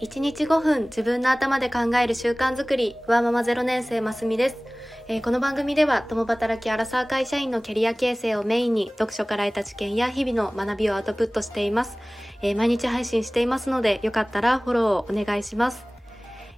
1日5分自分の頭で考える習慣づくり。わーママ0年生ますみです、えーこの番組では共働きアラサー会社員のキャリア形成をメインに読書から得た知見や日々の学びをアウトプットしています、えー毎日配信していますのでよかったらフォローをお願いします、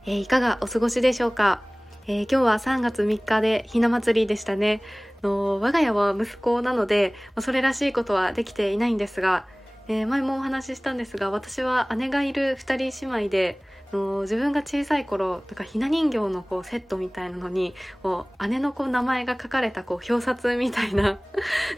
えーいかがお過ごしでしょうか、えー今日は3月3日でひな祭りでしたね。の我が家は息子なのでまあそれらしいことはできていないんですがえー前もお話ししたんですが私は姉がいる2人姉妹での自分が小さい頃なんかひな人形のこうセットみたいなのにこう姉のこう名前が書かれたこう表札みたいな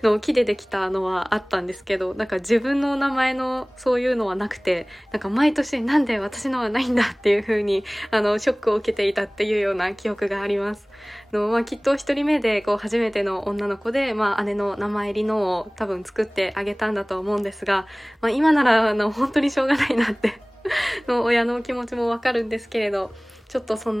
のを木でできたのはあったんですけど なんか自分の名前のそういうのはなくてなんか毎年なんで私のはないんだっていう風にあのショックを受けていたっていうような記憶があります。のまあ、きっと一人目でこう初めての女の子で、まあ、姉の名前入りのを多分作ってあげたんだと思うんですが、まあ、今ならあの本当にしょうがないなって の親の気持ちもわかるんですけれどちょっとそん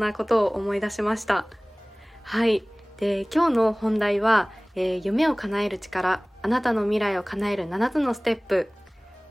なことを思い出しました。はい。で今日の本題は、えー夢を叶える力。あなたの未来を叶える7つのステップ。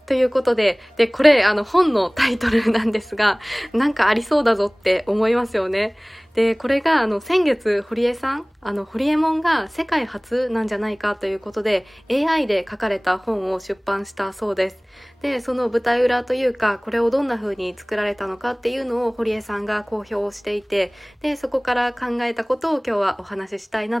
ということででこれあの本のタイトルなんですがなんかありそうだぞって思いますよね。でこれがあの先月堀江さんあの堀江門が世界初なんじゃないかということで AI で書かれた本を出版したそうです。でその舞台裏というかこれをどんな風に作られたのかっていうのを堀江さんが公表していてでそこから考えたことを今日はお話ししたいな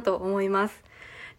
と思います。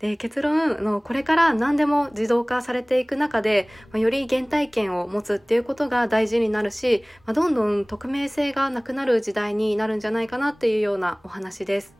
で結論のこれから何でも自動化されていく中で、まあより原体験を持つっていうことが大事になるし、まあどんどん匿名性がなくなる時代になるんじゃないかなっていうようなお話です。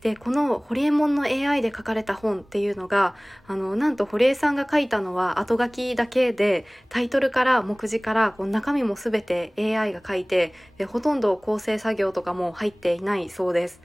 でこの堀江門の AI で書かれた本っていうのがあのなんと堀江さんが書いたのは後書きだけでタイトルから目次からこう中身も全て AI が書いてでほとんど構成作業とかも入っていないそうです。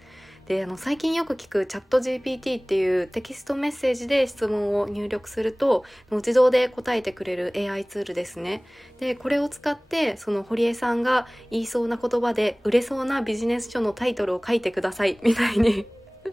であの最近よく聞くチャット GPT っていうテキストメッセージで質問を入力すると自動で答えてくれる AI ツールですね。でこれを使ってその堀江さんが言いそうな言葉で売れそうなビジネス書のタイトルを書いてくださいみたいに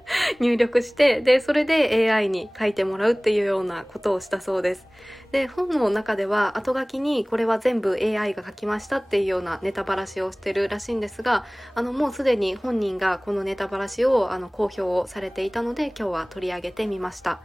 入力してでそれで AI に書いてもらうっていうようなことをしたそうです。で本の中では後書きにこれは全部 AI が書きましたっていうようなネタばらしをしてるらしいんですがあのもうすでに本人がこのネタばらしをあの公表をされていたので今日は取り上げてみました。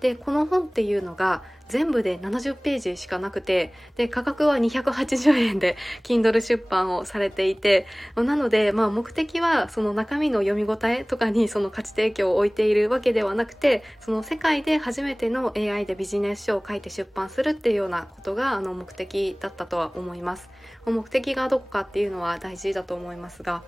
でこの本っていうのが全部で70ページしかなくてで価格は280円で Kindle 出版をされていてなので、まあ、目的はその中身の読み応えとかにその価値提供を置いているわけではなくてその世界で初めての AI でビジネス書を書いて出版するっていうようなことがあの目的だったとは思います。目的がどこかっていうのは大事だと思いますが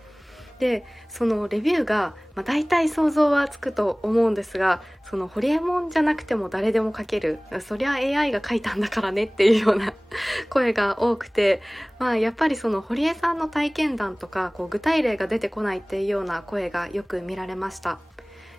でそのレビューが、まあ、大体想像はつくと思うんですがそのホリエモンじゃなくても誰でも書けるそりゃ AI が書いたんだからねっていうような 声が多くて、まあ、やっぱりその堀江さんの体験談とかこう具体例が出てこないっていうような声がよく見られました。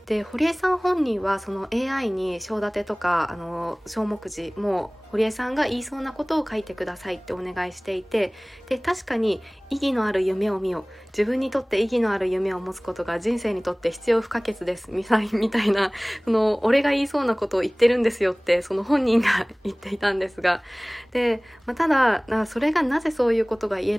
で堀江さん本人はその AI に章立てとかあの小目次も堀江さんが言いそうなことを書いてくださいってお願いしていてで確かに意義のある夢を見よ自分にとって意義のある夢を持つことが人生にとって必要不可欠です。みたい なその俺が言いそうなことを言ってるんですよってその本人が言っていたんですが。で、まあ、ただそれがなぜそういうことが言え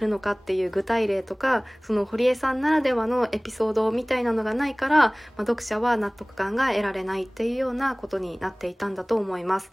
るのかっていう具体例とかその堀江さんならではのエピソードみたいなのがないから、まあ、読者は納得感が得られないっていうようなことになっていたんだと思います。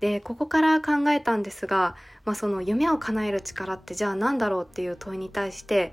でここから考えたんですが、まあ、その夢を叶える力ってじゃあ何だろうっていう問いに対して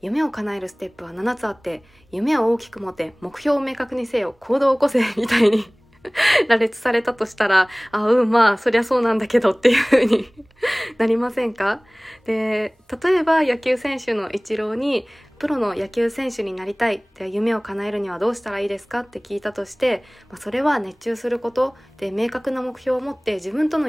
夢を叶えるステップは7つあって夢を大きく持て目標を明確にせよ行動を起こせみたいに 羅列されたとしたらあうんまあそりゃそうなんだけどっていう風に なりませんか？で例えば野球選手のイチローにプロの野球選手になりたいって夢を叶えるにはどうしたらいいですかって聞いたとして、まあ、それは熱中することで明確な目標を持って自分との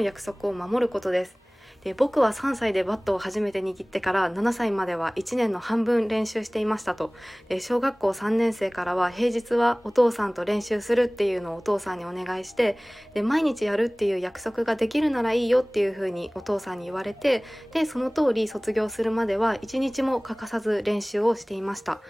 約束を守ることです。で僕は3歳でバットを初めて握ってから7歳までは1年の半分練習していましたと。で小学校3年生からは平日はお父さんと練習するっていうのをお父さんにお願いしてで毎日やるっていう約束ができるならいいよっていうふうにお父さんに言われてでその通り卒業するまでは1日も欠かさず練習をしていました。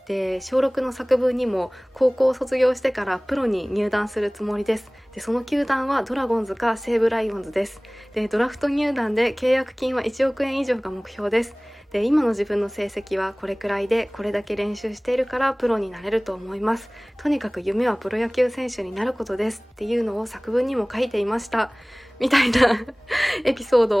で小6の作文にも高校を卒業してからプロに入団するつもりです。でその球団はドラゴンズか西武ライオンズです。でドラフト入団で契約金は1億円以上が目標です。で今の自分の成績はこれくらいでこれだけ練習しているからプロになれると思います。とにかく夢はプロ野球選手になることです。っていうのを作文にも書いていました。みたいな エピソード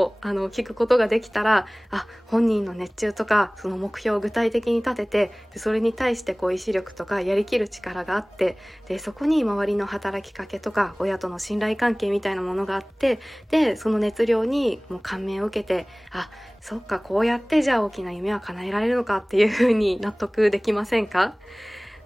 をあの聞くことができたらあ本人の熱中とかその目標を具体的に立ててでそれに対してこう意志力とかやりきる力があってでそこに周りの働きかけとか親との信頼関係みたいなものがあってでその熱量にもう感銘を受けてあそっかこうやってじゃあ大きな夢は叶えられるのかっていうふうに納得できませんか？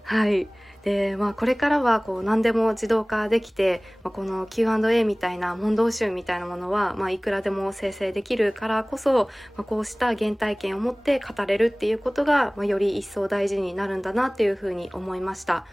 はい。で、まあ、これからはこう何でも自動化できて、まあ、この Q&A みたいな問答集みたいなものは、まあ、いくらでも生成できるからこそ、まあ、こうした原体験を持って語れるっていうことが、まあ、より一層大事になるんだなっていうふうに思いました。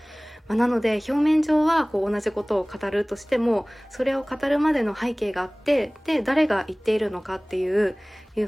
まあ、なので表面上はこう同じことを語るとしてもそれを語るまでの背景があってで誰が言っているのかっていう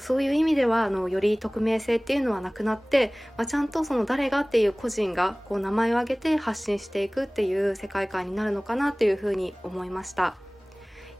そういう意味ではあのより匿名性っていうのはなくなって、まあ、ちゃんとその誰がっていう個人がこう名前を挙げて発信していくっていう世界観になるのかなというふうに思いました。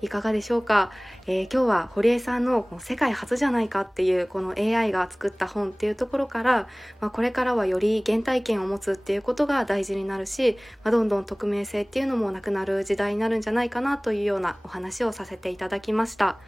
いかがでしょうか、えー、今日は堀江さんの世界初じゃないかっていうこの AI が作った本っていうところから、まあ、これからはより原体験を持つっていうことが大事になるし、まあ、どんどん匿名性っていうのもなくなる時代になるんじゃないかなというようなお話をさせていただきました。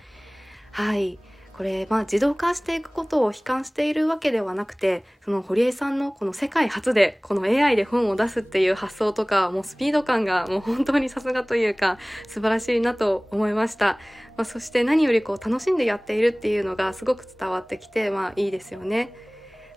はいこれ、まあ、自動化していくことを悲観しているわけではなくてその堀江さんのこの世界初でこの AI で本を出すっていう発想とかもうスピード感がもう本当にさすがというか素晴らしいなと思いました、まあ、そして何よりこう楽しんでやっているっていうのがすごく伝わってきて、まあ、いいですよね。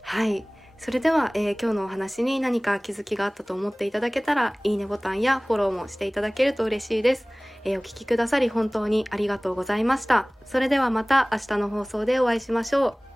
はい。それでは、えー、今日のお話に何か気づきがあったと思っていただけたら、いいねボタンやフォローもしていただけると嬉しいです。えー、お聴きくださり本当にありがとうございました。それではまた明日の放送でお会いしましょう。